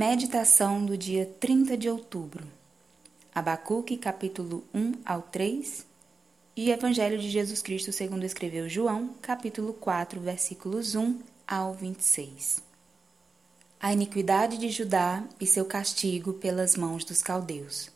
Meditação do dia 30 de outubro. Abacuque, capítulo 1 ao 3 e Evangelho de Jesus Cristo segundo escreveu João, capítulo 4, versículos 1 ao 26. A iniquidade de Judá e seu castigo pelas mãos dos caldeus.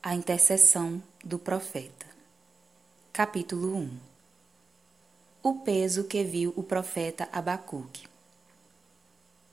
A intercessão do profeta. Capítulo 1. O peso que viu o profeta Abacuque.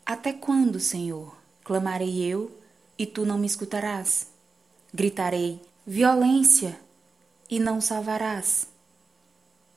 Até quando, Senhor? Clamarei eu, e tu não me escutarás. Gritarei: violência, e não salvarás.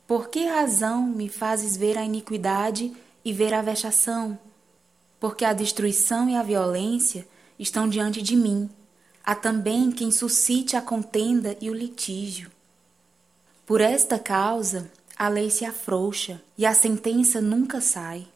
Por que razão me fazes ver a iniquidade e ver a vexação? Porque a destruição e a violência estão diante de mim. Há também quem suscite a contenda e o litígio. Por esta causa, a lei se afrouxa e a sentença nunca sai,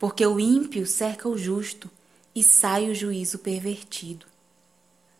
porque o ímpio cerca o justo e sai o juízo pervertido.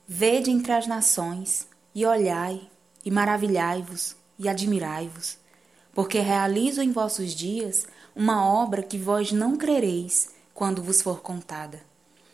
Vede entre as nações, e olhai, e maravilhai-vos, e admirai-vos, porque realizo em vossos dias uma obra que vós não crereis quando vos for contada.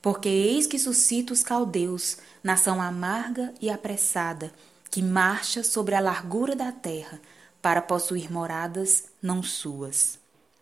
Porque eis que suscito os caldeus, nação amarga e apressada, que marcha sobre a largura da terra, para possuir moradas não suas.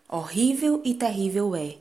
Horrível e terrível é.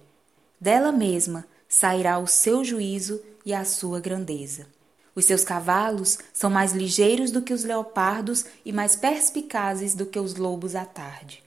Dela mesma sairá o seu juízo e a sua grandeza. Os seus cavalos são mais ligeiros do que os leopardos e mais perspicazes do que os lobos à tarde.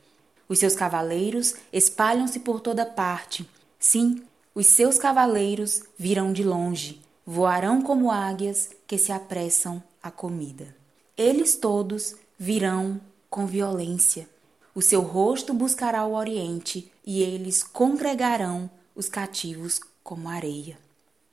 Os seus cavaleiros espalham-se por toda parte. Sim, os seus cavaleiros virão de longe, voarão como águias que se apressam à comida. Eles todos virão com violência. O seu rosto buscará o oriente e eles congregarão os cativos como areia.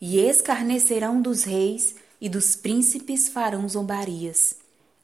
E escarnecerão dos reis e dos príncipes farão zombarias.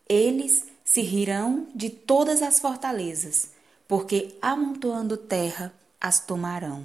Eles se rirão de todas as fortalezas, porque amontoando terra as tomarão.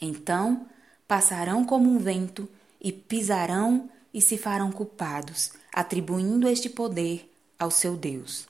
Então passarão como um vento e pisarão e se farão culpados, atribuindo este poder ao seu Deus.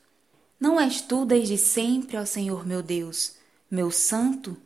Não és tu desde sempre, ó Senhor meu Deus, meu santo?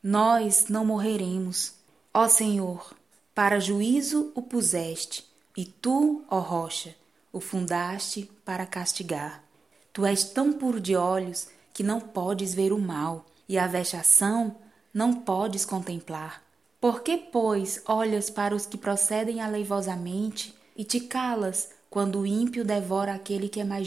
Nós não morreremos Ó Senhor, para juízo o puseste, e tu, ó rocha, o fundaste para castigar. Tu és tão puro de olhos que não podes ver o mal, e a vexação não podes contemplar. Por que, pois, olhas para os que procedem aleivosamente e te calas quando o ímpio devora aquele que é mais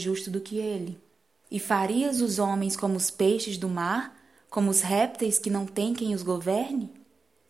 justo do que ele? E farias os homens como os peixes do mar, como os répteis que não têm quem os governe?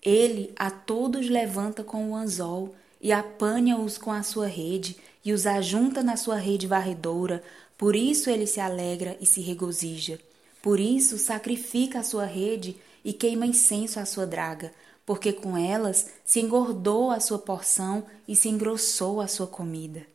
Ele a todos levanta com o anzol e apanha-os com a sua rede e os ajunta na sua rede varredora. Por isso ele se alegra e se regozija. Por isso sacrifica a sua rede e queima incenso à sua draga, porque com elas se engordou a sua porção e se engrossou a sua comida.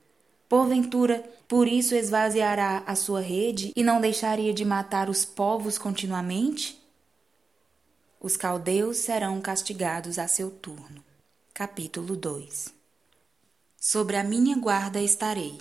Porventura, por isso esvaziará a sua rede e não deixaria de matar os povos continuamente? Os caldeus serão castigados a seu turno. Capítulo 2 Sobre a minha guarda estarei,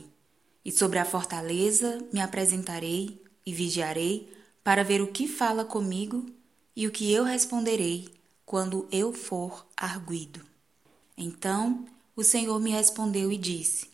e sobre a fortaleza me apresentarei e vigiarei para ver o que fala comigo e o que eu responderei quando eu for arguido. Então o Senhor me respondeu e disse: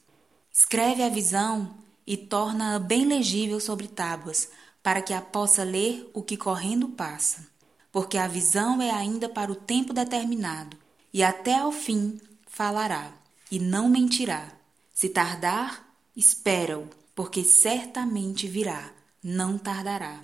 Escreve a visão e torna-a bem legível sobre tábuas, para que a possa ler o que correndo passa porque a visão é ainda para o tempo determinado, e até ao fim falará, e não mentirá. Se tardar, espera-o, porque certamente virá, não tardará.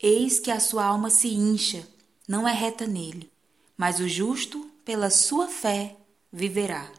Eis que a sua alma se incha, não é reta nele, mas o justo, pela sua fé, viverá.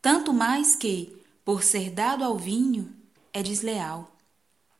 Tanto mais que, por ser dado ao vinho, é desleal.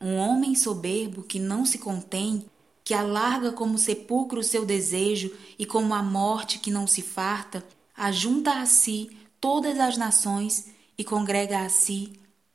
Um homem soberbo que não se contém que alarga como sepulcro o seu desejo e como a morte que não se farta, ajunta a si todas as nações e congrega a si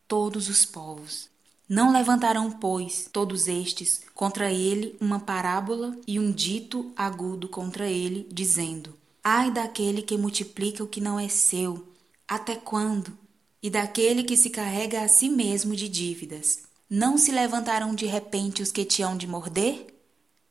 todos os povos. Não levantarão, pois, todos estes contra ele uma parábola e um dito agudo contra ele, dizendo: Ai daquele que multiplica o que não é seu, até quando? E daquele que se carrega a si mesmo de dívidas. Não se levantarão de repente os que te hão de morder?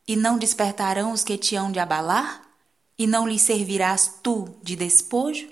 E não despertarão os que te hão de abalar? E não lhes servirás tu de despojo?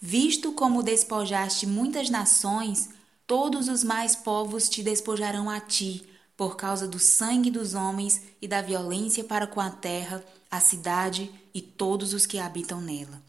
Visto como despojaste muitas nações, todos os mais povos te despojarão a ti, por causa do sangue dos homens e da violência para com a terra, a cidade e todos os que habitam nela.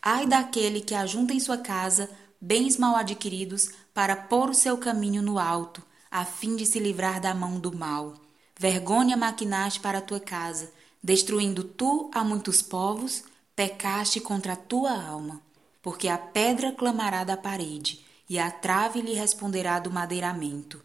Ai daquele que ajunta em sua casa bens mal adquiridos para pôr o seu caminho no alto, a fim de se livrar da mão do mal. Vergonha maquinaste para a tua casa, destruindo tu a muitos povos, pecaste contra a tua alma porque a pedra clamará da parede, e a trave lhe responderá do madeiramento.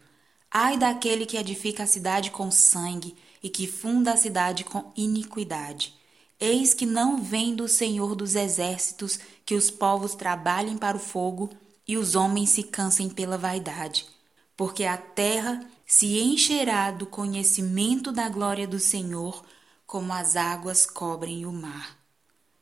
Ai daquele que edifica a cidade com sangue e que funda a cidade com iniquidade. Eis que não vem do Senhor dos exércitos que os povos trabalhem para o fogo e os homens se cansem pela vaidade, porque a terra se encherá do conhecimento da glória do Senhor, como as águas cobrem o mar.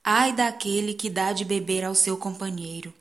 Ai daquele que dá de beber ao seu companheiro,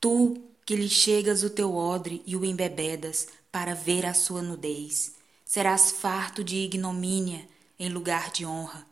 tu que lhe chegas o teu odre e o embebedas para ver a sua nudez. Serás farto de ignomínia em lugar de honra.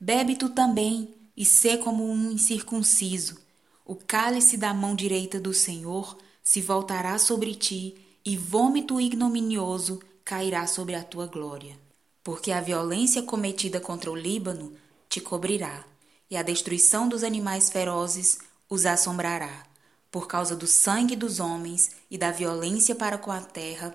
Bebe tu também e sê como um incircunciso. O cálice da mão direita do Senhor se voltará sobre ti e vômito ignominioso cairá sobre a tua glória. Porque a violência cometida contra o Líbano te cobrirá e a destruição dos animais ferozes os assombrará. Por causa do sangue dos homens e da violência para com a terra,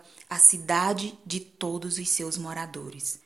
a cidade de todos os seus moradores.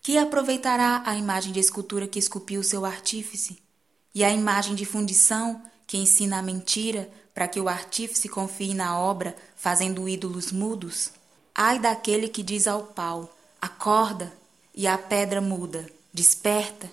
Que aproveitará a imagem de escultura que esculpiu seu artífice? E a imagem de fundição que ensina a mentira para que o artífice confie na obra, fazendo ídolos mudos? Ai daquele que diz ao pau: acorda, e a pedra muda, desperta,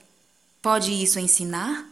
Pode isso ensinar?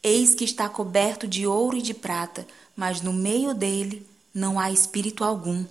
Eis que está coberto de ouro e de prata, mas no meio dele não há espírito algum.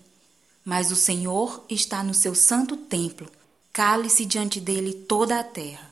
Mas o Senhor está no seu santo templo, cale-se diante dele toda a terra.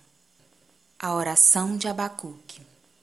A oração de Abacuque,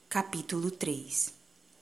capítulo 3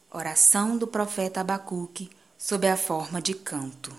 Oração do profeta Abacuque sob a forma de canto.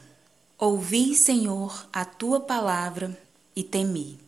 Ouvi, Senhor, a tua palavra e temi.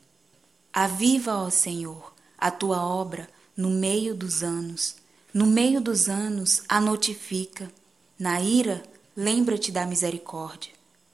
Aviva, ó Senhor, a tua obra no meio dos anos. No meio dos anos a notifica. Na ira, lembra-te da misericórdia.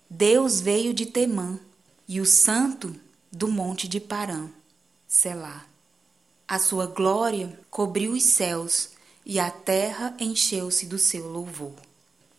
Deus veio de Temã e o santo do monte de Parã. Selá. A sua glória cobriu os céus e a terra encheu-se do seu louvor.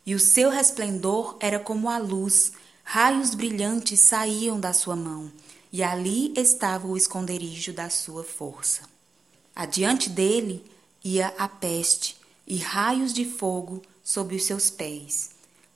E o seu resplendor era como a luz, raios brilhantes saíam da sua mão e ali estava o esconderijo da sua força. Adiante dele ia a peste e raios de fogo sob os seus pés.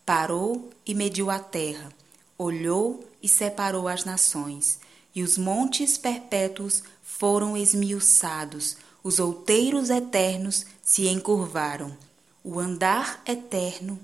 Parou e mediu a terra, olhou e separou as nações, e os montes perpétuos foram esmiuçados, os outeiros eternos se encurvaram. O andar eterno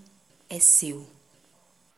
é seu.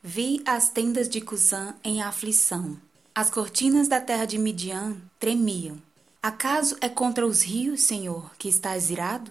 Vi as tendas de Cusã em aflição as cortinas da terra de Midian tremiam. Acaso é contra os rios, Senhor, que estás irado?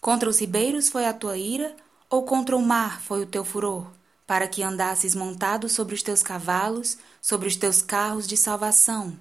Contra os ribeiros foi a tua ira, ou contra o mar foi o teu furor, para que andasses montado sobre os teus cavalos, sobre os teus carros de salvação?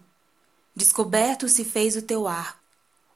Descoberto se fez o teu arco.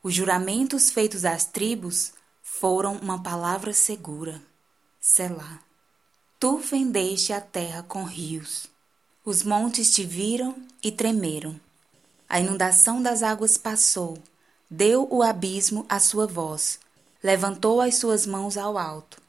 Os juramentos feitos às tribos foram uma palavra segura. Selá. Tu fendeste a terra com rios. Os montes te viram e tremeram. A inundação das águas passou, deu o abismo a sua voz, levantou as suas mãos ao alto.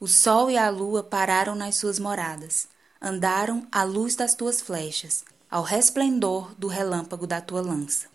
O sol e a lua pararam nas suas moradas, andaram à luz das tuas flechas, ao resplendor do relâmpago da tua lança.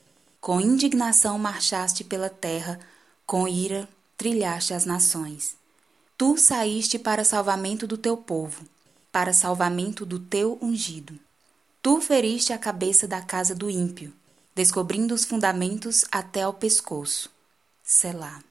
Com indignação marchaste pela terra, com ira trilhaste as nações. Tu saíste para salvamento do teu povo, para salvamento do teu ungido. Tu feriste a cabeça da casa do ímpio, descobrindo os fundamentos até ao pescoço. Selá.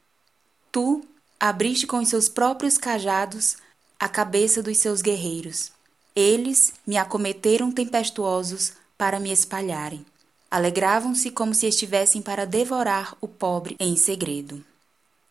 Tu abriste com os seus próprios cajados a cabeça dos seus guerreiros. Eles me acometeram tempestuosos para me espalharem. Alegravam-se como se estivessem para devorar o pobre em segredo.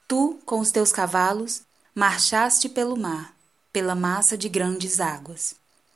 Tu, com os teus cavalos, marchaste pelo mar, pela massa de grandes águas.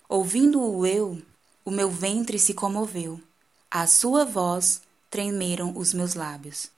Ouvindo-o eu, o meu ventre se comoveu. À sua voz tremeram os meus lábios.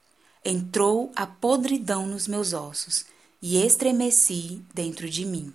Entrou a podridão nos meus ossos, e estremeci dentro de mim.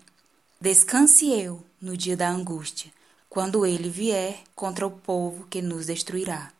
Descanse eu no dia da angústia, quando ele vier contra o povo que nos destruirá.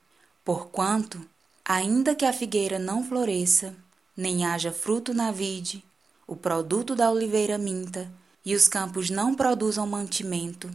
Porquanto, ainda que a figueira não floresça, nem haja fruto na vide, o produto da oliveira minta, e os campos não produzam mantimento,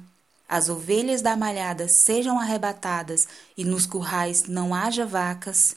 as ovelhas da malhada sejam arrebatadas e nos currais não haja vacas,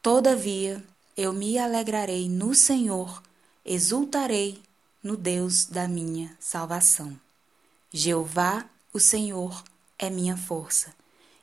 todavia eu me alegrarei no Senhor, exultarei no Deus da minha salvação. Jeová, o Senhor, é minha força,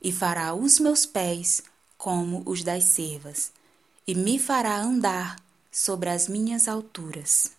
e fará os meus pés como os das cervas, e me fará andar sobre as minhas alturas,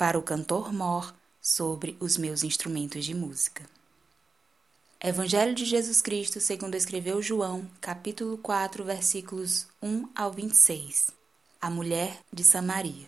para o cantor mor sobre os meus instrumentos de música. Evangelho de Jesus Cristo, segundo escreveu João, capítulo 4, versículos 1 ao 26. A mulher de Samaria.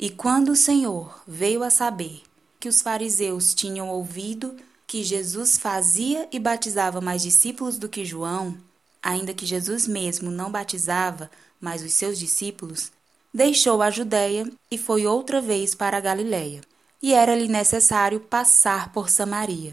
E quando o Senhor veio a saber que os fariseus tinham ouvido que Jesus fazia e batizava mais discípulos do que João, ainda que Jesus mesmo não batizava, mas os seus discípulos, deixou a Judéia e foi outra vez para a Galiléia. E era-lhe necessário passar por Samaria.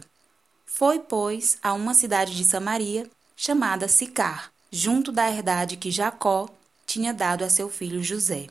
Foi, pois, a uma cidade de Samaria, chamada Sicar, junto da herdade que Jacó tinha dado a seu filho José.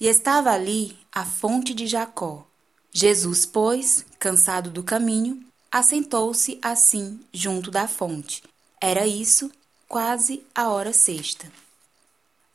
E estava ali a fonte de Jacó. Jesus, pois, cansado do caminho, assentou-se assim junto da fonte. Era isso, quase a hora sexta.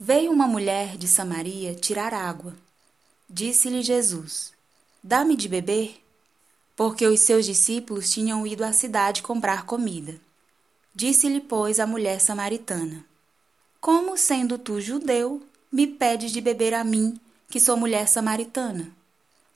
Veio uma mulher de Samaria tirar água. Disse-lhe Jesus: Dá-me de beber porque os seus discípulos tinham ido à cidade comprar comida. Disse-lhe, pois, a mulher samaritana: Como, sendo tu judeu, me pedes de beber a mim, que sou mulher samaritana?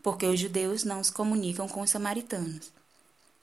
Porque os judeus não se comunicam com os samaritanos.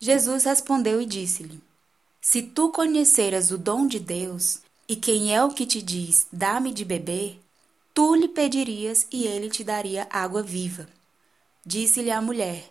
Jesus respondeu e disse-lhe: Se tu conheceras o dom de Deus, e quem é o que te diz, dá-me de beber, tu lhe pedirias e ele te daria água viva. Disse-lhe a mulher: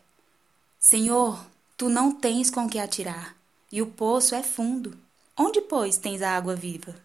Senhor, tu não tens com que atirar, e o poço é fundo. Onde, pois, tens a água viva?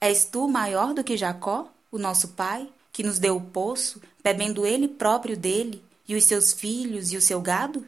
És tu maior do que Jacó, o nosso pai, que nos deu o poço, bebendo ele próprio dele, e os seus filhos e o seu gado?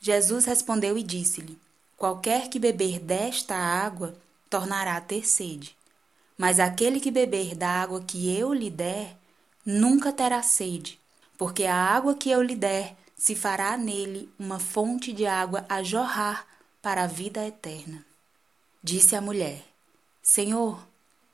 Jesus respondeu e disse-lhe: Qualquer que beber desta água tornará a ter sede. Mas aquele que beber da água que eu lhe der, nunca terá sede, porque a água que eu lhe der se fará nele uma fonte de água a jorrar para a vida eterna. Disse a mulher: Senhor,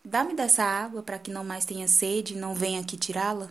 dá-me dessa água para que não mais tenha sede e não venha aqui tirá-la.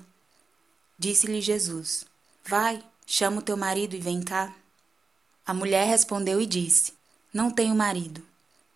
Disse-lhe Jesus: Vai, chama o teu marido e vem cá. A mulher respondeu e disse: Não tenho marido.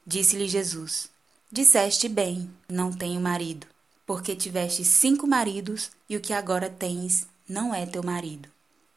Disse-lhe Jesus: Disseste bem, não tenho marido, porque tiveste cinco maridos e o que agora tens não é teu marido.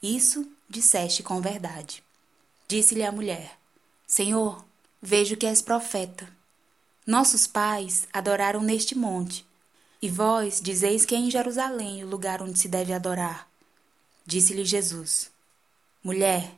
Isso disseste com verdade. Disse-lhe a mulher: Senhor, vejo que és profeta. Nossos pais adoraram neste monte, e vós dizeis que é em Jerusalém o lugar onde se deve adorar. Disse-lhe Jesus: Mulher,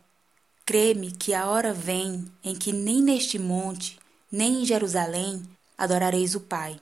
crê-me que a hora vem em que nem neste monte, nem em Jerusalém adorareis o Pai.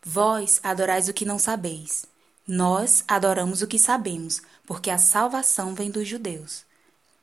Vós adorais o que não sabeis. Nós adoramos o que sabemos, porque a salvação vem dos judeus.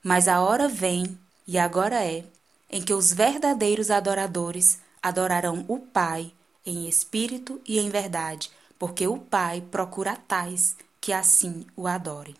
Mas a hora vem, e agora é, em que os verdadeiros adoradores adorarão o Pai em espírito e em verdade, porque o Pai procura tais que assim o adorem.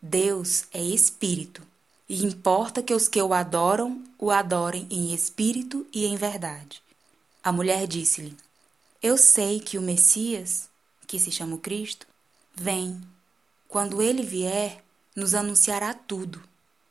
Deus é espírito, e importa que os que o adoram o adorem em espírito e em verdade. A mulher disse-lhe: Eu sei que o Messias, que se chama Cristo, vem quando ele vier, nos anunciará tudo.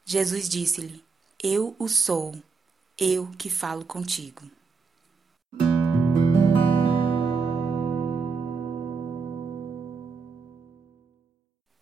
Jesus disse-lhe: Eu o sou, eu que falo contigo.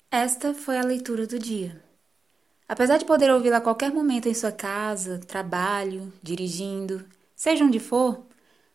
Esta foi a leitura do dia. Apesar de poder ouvi-la a qualquer momento em sua casa, trabalho, dirigindo, seja onde for,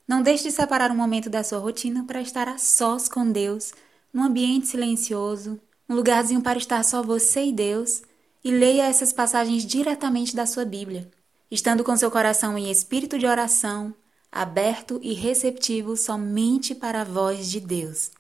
não deixe de separar um momento da sua rotina para estar a sós com Deus, num ambiente silencioso, um lugarzinho para estar só você e Deus, e leia essas passagens diretamente da sua Bíblia, estando com seu coração em espírito de oração, aberto e receptivo somente para a voz de Deus.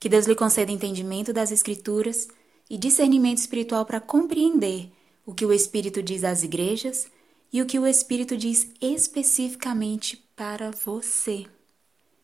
Que Deus lhe conceda entendimento das Escrituras e discernimento espiritual para compreender o que o Espírito diz às igrejas e o que o Espírito diz especificamente para você.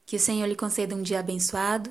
Que o Senhor lhe conceda um dia abençoado,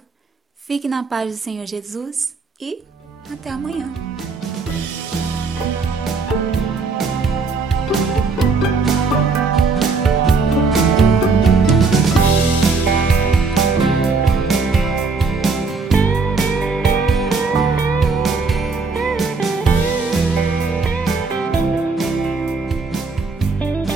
fique na paz do Senhor Jesus e até amanhã.